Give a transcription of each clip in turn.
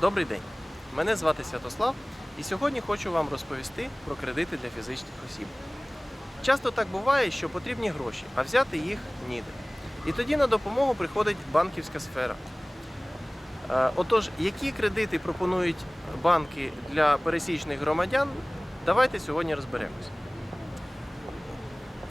Добрий день! Мене звати Святослав, і сьогодні хочу вам розповісти про кредити для фізичних осіб. Часто так буває, що потрібні гроші, а взяти їх ніде. І тоді на допомогу приходить банківська сфера. Е, Отож, які кредити пропонують банки для пересічних громадян, давайте сьогодні розберемось.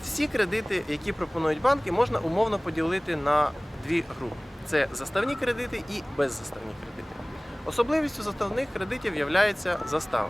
Всі кредити, які пропонують банки, можна умовно поділити на дві групи: це заставні кредити і беззаставні кредити. Особливістю заставних кредитів є застава.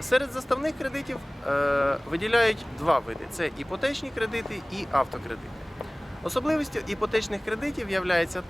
Серед заставних кредитів е, виділяють два види: це іпотечні кредити і автокредити. Особливістю іпотечних кредитів є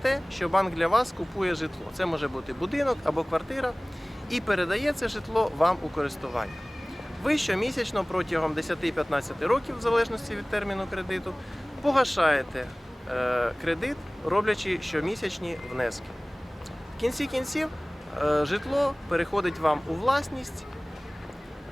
те, що банк для вас купує житло. Це може бути будинок або квартира, і передає це житло вам у користування. Ви щомісячно протягом 10-15 років, в залежності від терміну кредиту, погашаєте е, кредит, роблячи щомісячні внески. В кінці кінців е, житло переходить вам у власність,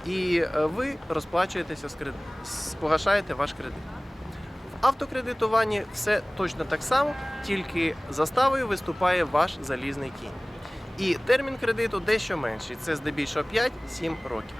і е, ви розплачуєтеся з кредит, з- погашаєте ваш кредит. В автокредитуванні все точно так само, тільки заставою виступає ваш залізний кінь. І термін кредиту дещо менший, це здебільшого 5-7 років.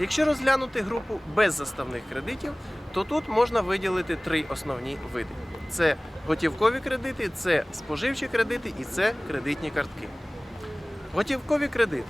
Якщо розглянути групу беззаставних кредитів, то тут можна виділити три основні види: це готівкові кредити, це споживчі кредити і це кредитні картки. Готівкові кредити.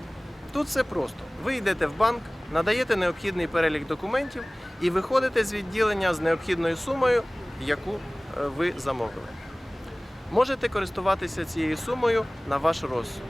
Тут все просто. Ви йдете в банк, надаєте необхідний перелік документів і виходите з відділення з необхідною сумою, яку е, ви замовили. Можете користуватися цією сумою на ваш розсуд.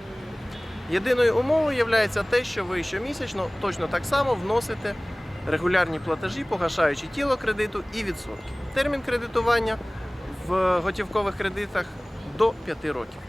Єдиною умовою є те, що ви щомісячно точно так само вносите регулярні платежі, погашаючи тіло кредиту і відсотки. Термін кредитування в готівкових кредитах до 5 років.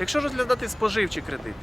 Якщо розглядати споживчі кредити,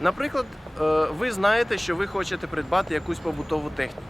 наприклад, е, ви знаєте, що ви хочете придбати якусь побутову техніку.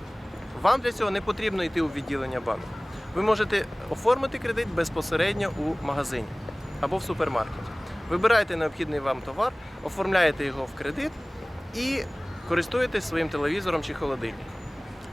Вам для цього не потрібно йти у відділення банку. Ви можете оформити кредит безпосередньо у магазині або в супермаркеті. Вибираєте необхідний вам товар, оформляєте його в кредит і користуєтесь своїм телевізором чи холодильником.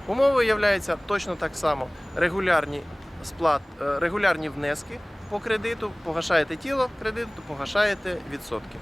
Умовою являється точно так само регулярні сплат, е, регулярні внески по кредиту, погашаєте тіло кредиту, погашаєте відсотки.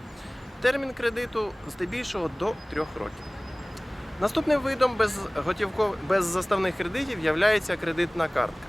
Термін кредиту здебільшого до 3 років. Наступним видом без готівков... без заставних кредитів є кредитна картка.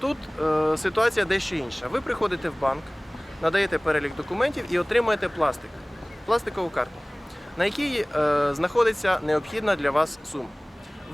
Тут е, ситуація дещо інша. Ви приходите в банк, надаєте перелік документів і отримуєте пластик, пластикову картку, на якій е, знаходиться необхідна для вас сума.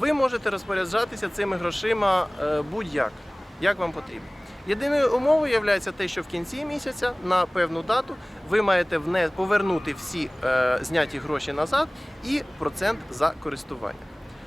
Ви можете розпоряджатися цими грошима е, будь-як, як вам потрібно. Єдиною умовою є те, що в кінці місяця на певну дату ви маєте вне... повернути всі е, зняті гроші назад і процент за користування.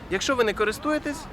Якщо ви не користуєтесь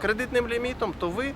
кредитним лімітом, то ви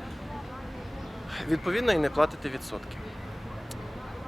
відповідно і не платите відсотки.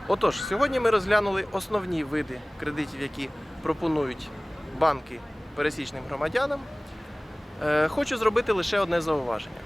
Отож, сьогодні ми розглянули основні види кредитів, які пропонують банки пересічним громадянам. Е, Хочу зробити лише одне зауваження.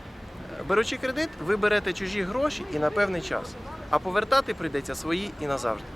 Беручи кредит, ви берете чужі гроші і на певний час, а повертати прийдеться свої і назавжди.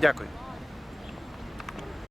Дякую.